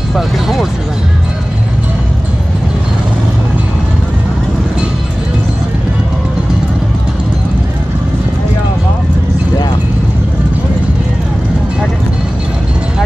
big fucking horses. Ain't they? Hey, y'all, boss. Yeah. How,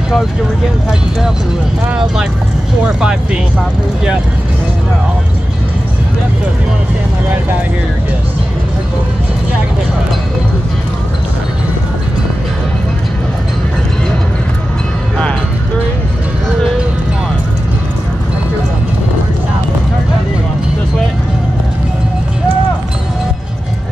how close can we get to take a selfie with? Uh, like four or five feet. Five feet? Yep.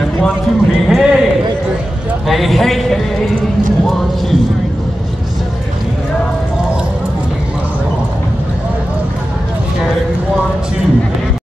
Check one, two, hey, hey. Hey, hey, hey, one, two. Check one, two.